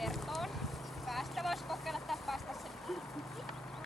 kiertoon.